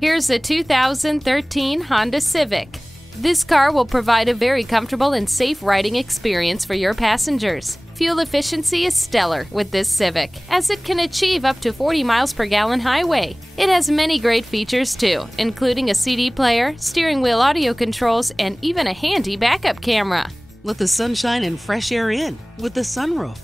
Here's a 2013 Honda Civic. This car will provide a very comfortable and safe riding experience for your passengers. Fuel efficiency is stellar with this Civic, as it can achieve up to 40 miles per gallon highway. It has many great features too, including a CD player, steering wheel audio controls, and even a handy backup camera. Let the sunshine and fresh air in with the sunroof.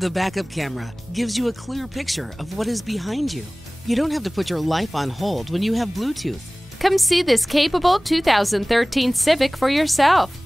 The backup camera gives you a clear picture of what is behind you. You don't have to put your life on hold when you have Bluetooth. Come see this capable 2013 Civic for yourself.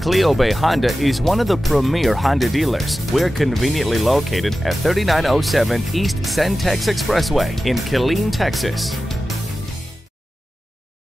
Cleo Bay Honda is one of the premier Honda dealers. We're conveniently located at 3907 East Centex Expressway in Killeen, Texas.